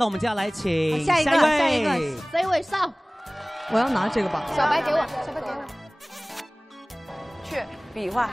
那我们接下来请下一个，下一个位。，C 位上，我要拿这个吧。小白给我，小白给我。去比划，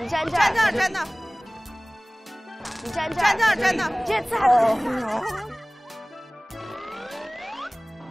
你站这儿，站那儿，站那儿，你站这儿，站那儿，站那儿。这次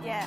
耶！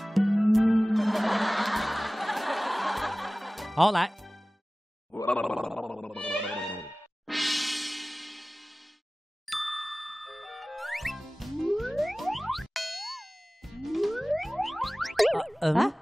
好，来。啊嗯，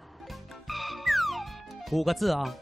五个字啊。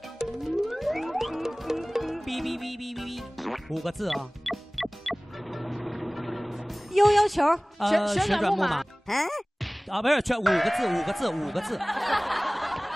哔哔哔哔哔哔，五个字啊。悠悠球，呃，旋旋转木马。啊，不是，全五个字，五个字，五个字。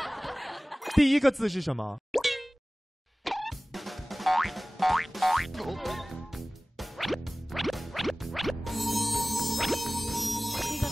第一个字是什么？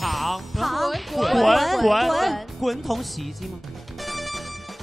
躺滚滚滚筒洗衣机吗？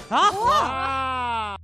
啊！哇！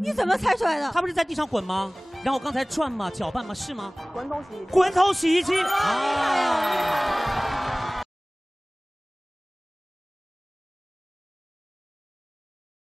你怎么猜出来的？他不是在地上滚吗？然后刚才转吗？搅拌吗？是吗？滚筒洗衣机。滚筒洗衣机。啊！